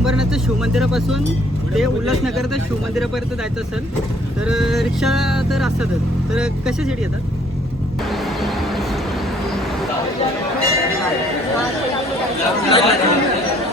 अंबरनाथच्या शिवमंदिरापासून ते उल्हासनगर ते शिवमंदिरापर्यंत जायचं असेल तर रिक्षा तर असतातच. तर कशासाठी येतात?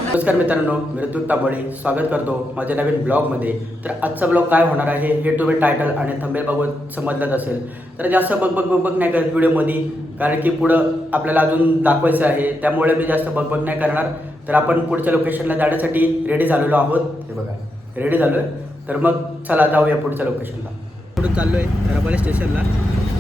नमस्कार मित्रांनो मी ऋतुक ताबळे. स्वागत करतो माझ्या नवीन ब्लॉगमध्ये. तर आजचा ब्लॉग काय होणार आहे हे तुम्ही टायटल आणि थंबेल बघून समजलंच असेल. तर जास्त बघबग बघबग नाही करत व्हिडिओमध्ये कारण की पुढं आपल्याला अजून दाखवायचं आहे. त्यामुळे मी जास्त बघबग नाही करणार. तर आपण पुढच्या लोकेशनला जाण्यासाठी रेडी झालेलो आहोत. हे बघा रेडी झालो आहे तर मग चला जाऊया पुढच्या लोकेशनला पुढून चाललो आहे रबाले स्टेशनला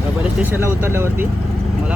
रबाले स्टेशनला उतरल्यावरती मला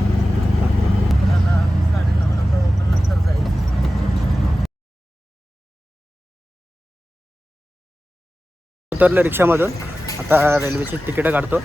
उतरलो रिक्षामधून. आता रेल्वेची तिकीटं काढतो.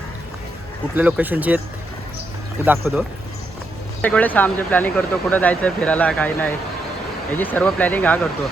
कुठल्या लोकेशनची आहेत ते दाखवतो. एक वेळेस आमचे प्लॅनिंग करतो कुठं जायचं फिरायला काही नाही. याची सर्व प्लॅनिंग हा करतो.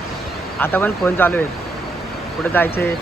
आता पण फोन चालू आहेत. कुठं जायचे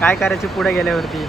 काय करायचे पुढे गेल्यावरती.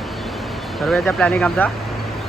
सर्व याचा प्लॅनिंग आमचा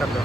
करतो.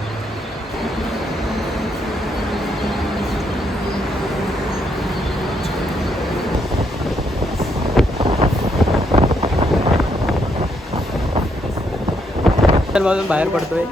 मधून बाहेर पडतोय.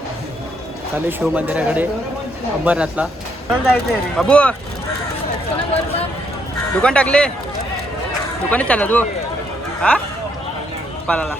चालू शिव मंदिराकडे अंबरनाथला. जायचंय बाबू! दुकान टाकले. दुकानच चालला तू. हा? पालाला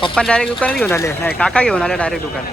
पप्पा डायरेक्ट दुकानात घेऊन आले. नाही काका घेऊन आले डायरेक्ट दुकान.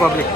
पब्लिक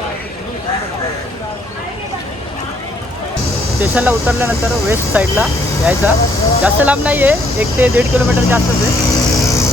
स्टेशनला उतरल्यानंतर वेस्ट साईडला यायचा. जास्त लांब नाही आहे एक ते दीड किलोमीटर जास्तच आहे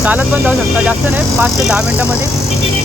चालत पण जाऊ शकता. जास्त नाही पाच ते दहा मिनटामध्ये.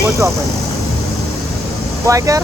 पोचू आपण. वायकर?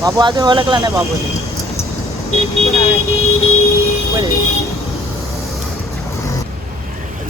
बाबू अजून ओळखला नाही बाबूने.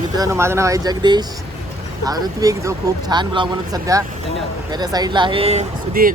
मित्रांनो माझं नाव आहे जगदीश. हा ऋत्विक जो खूप छान ब्लॉग बनवतो सध्या. धन्यवाद. त्याच्या साईडला आहे सुधीर.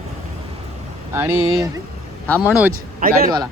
आणि हा मनोज काय? गाडीवाला.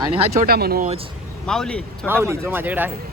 आणि हा छोटा मनोज. माऊली माऊली. जो माझ्याकडे आहे.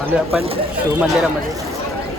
आलोय आपण शिवमंदिरामध्ये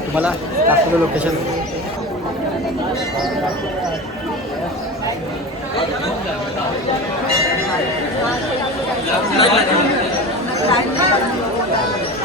तुम्हाला दाखवलं लोकेशन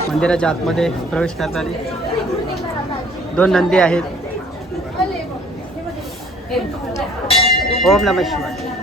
मंदिराच्या आतमध्ये प्रवेश करताना दोन नंदी आहेत. ओम नम शिवाय.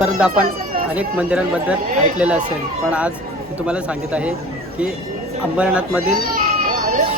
परंतु आपण अनेक मंदिरांबद्दल ऐकलेलं असेल पण आज मी तुम्हाला सांगित आहे की अंबरनाथमधील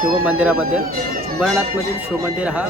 शिवमंदिराबद्दल अंबरनाथमधील शिवमंदिर हा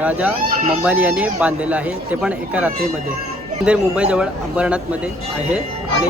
राजा मुंबानी यांनी बांधलेला आहे ते पण एका रात्रीमध्ये. मंदिर मुंबईजवळ अंबरनाथमध्ये आहे आणि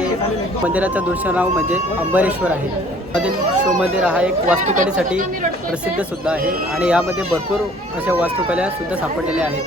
मंदिराचं दुसरं नाव म्हणजे अंबरेश्वर आहे. मधील शिवमंदिर हा एक वास्तुकलेसाठी प्रसिद्ध सुद्धा आहे आणि यामध्ये भरपूर अशा वास्तुकला सुद्धा सापडलेल्या आहेत.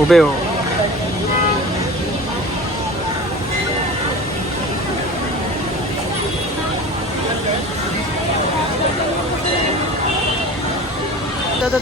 उभे हो.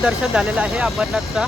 दर्शन झालेलं आहे अमरनाथचा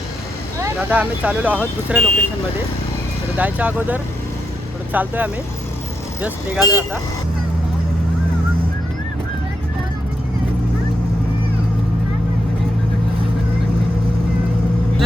तर आता आम्ही चाललेलो आहोत दुसऱ्या लोकेशनमध्ये तर जायच्या अगोदर थोडं चालतोय आम्ही. जस्ट निघालो आता.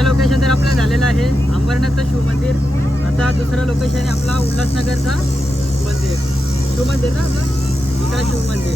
लोकेशन तर आपलं झालेलं आहे अंबरनाथचं शिवमंदिर आता दुसरं लोकेशन आहे आपला उल्हासनगरचा मंदिर. शिवमंदिर ना आपलं? दुसरा शिवमंदिर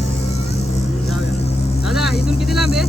जाऊया. दादा इथून किती लांब आहे?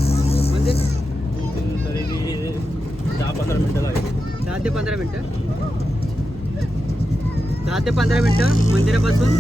मंदिर. दहा पंधरा मिनिटं लागेल. दहा ते पंधरा मिनटं. दहा ते पंधरा मिनटं मंदिरापासून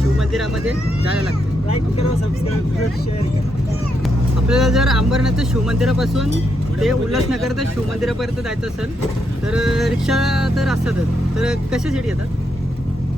शिवमंदिरामध्ये जायला लागतं. लाईक करा सबस्क्राईब शेअर आपल्याला जर अंबरनाथच्या शिवमंदिरापासून ते उल्हासनगर ते शिवमंदिरापर्यंत जायचं असेल तर रिक्षा तर असतातच. तर कशासाठी येतात?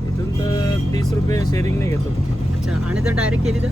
इथून तर तीस रुपये शेअरिंग नाही घेतो. अच्छा आणि जर डायरेक्ट केली तर?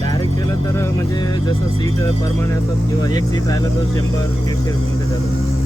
डायरेक्ट केलं तर म्हणजे जसं सीट प्रमाणे असतात किंवा एक सीट राहिलं तर शंभर दीडशे रुपये जातं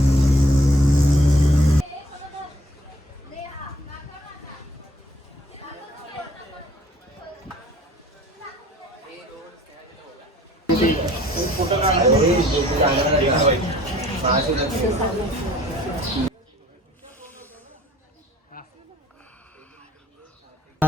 ठीक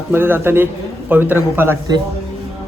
आतमध्ये जाताना पवित्र गुफा लागते.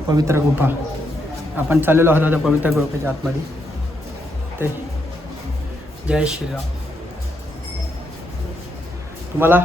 पवित्र गुफा. आपण चाललेलो आहोत आता पवित्र गुफेच्या आतमध्ये. ते. जय श्रीराम. तुम्हाला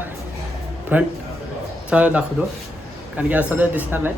फ्रंटचा दाखवतो. कारण की असं तर दिसणार नाही.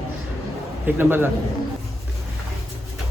एक नंबर दाखवतो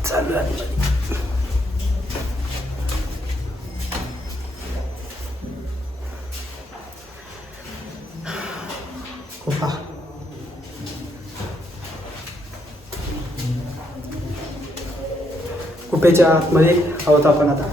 चालू आहे गुफा गुफेच्या आतमध्ये आहोत आपण आता.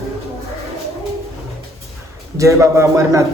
जय बाबा अमरनाथ.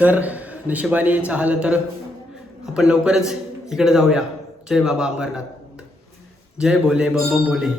जर नशिबाने चाहलं तर आपण लवकरच इकडे जाऊया. जय बाबा अमरनाथ. जय बोले बम बम बोले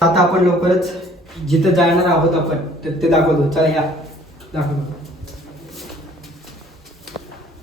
आता आपण लवकरच जिथं जाणार आहोत आपण ते ते दाखवतो. चला या दाखवतो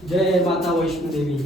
जय माता वैष्णोदेवी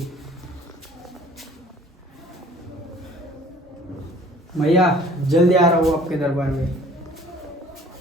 मैया जल्दी आ रहा हूँ आपके दरबार में।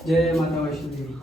जय माता वैष्णोदेवी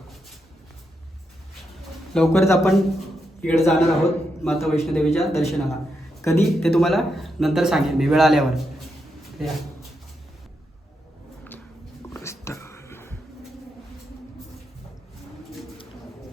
लवकरच आपण इकडे जाणार आहोत माता वैष्णोदेवीच्या दर्शनाला. कधी? ते तुम्हाला नंतर सांगेन मी वेळ आल्यावर. या.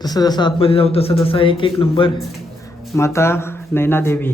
जसं जसं आतमध्ये जाऊ तसं तसं एक एक नंबर माता नैना देवी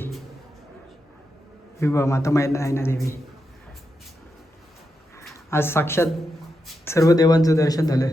हे माता मै नैना देवी आज साक्षात सर्व देवांचं दर्शन झालं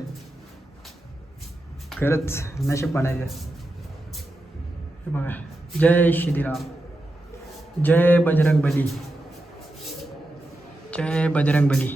खरंच नशीब म्हणायचं बघा जय श्रीराम जय बजरंग बली जय बजरंग बली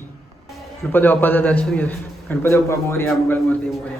गणपती बाप्पाचं दर्शन घे. गणपती बाप्पा मोर्या मंगळमूर्ती मोर्या.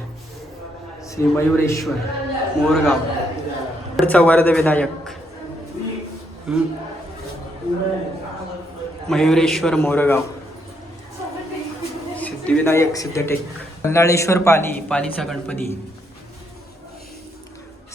श्री मयुरेश्वर मोरगाव. वरद विनायक मयुरेश्वर मोरगाव. सिद्धिविनायक सिद्धटेक. कल्लाळेश्वर पाली पालीचा गणपती.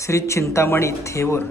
श्री चिंतामणी थेवर.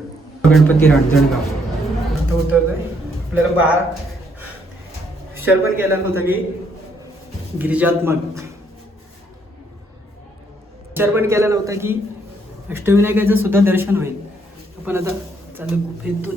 गणपती रणजणगाव आता उतरलोय. आपल्याला बाहेर विचार पण केला नव्हता की गिरिजात्मक विचार पण केला नव्हता की अष्टविनायकाचं सुद्धा दर्शन होईल. आपण आता चालू गुफेतून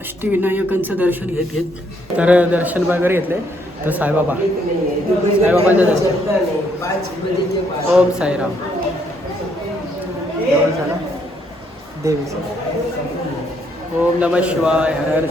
अष्टविनायकांचं दर्शन घेत घेत तर दर्शन वगैरे घेतलंय. तर साईबाबा. साईबाबांचं दर्शन. ओम साईराम. जवळ झाला? देवीचं ओम नम शिवाय. हर हर.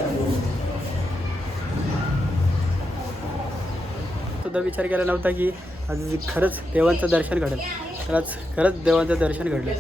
सुद्धा विचार केला नव्हता की आज खरंच देवांचं दर्शन घडेल. तर आज खरंच देवांचं दर्शन घडलं.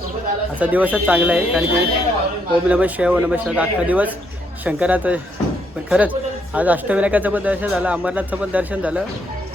असा दिवसच चांगला आहे कारण की ओम नम शिवाय ओम नम शिवाय. अख्खा दिवस शंकराचं. पण खरंच आज अष्टविनायकाचं पण दर्शन झालं अमरनाथचं पण दर्शन झालं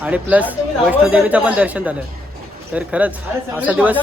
आणि प्लस वैष्णोदेवीचं पण दर्शन झालं. तर खरंच असा दिवस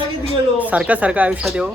सारखा सारखा आयुष्यात येऊ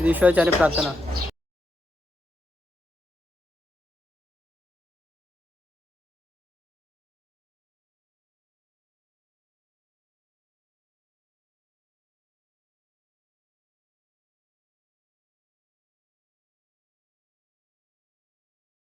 ईश्वराची आणि प्रार्थना.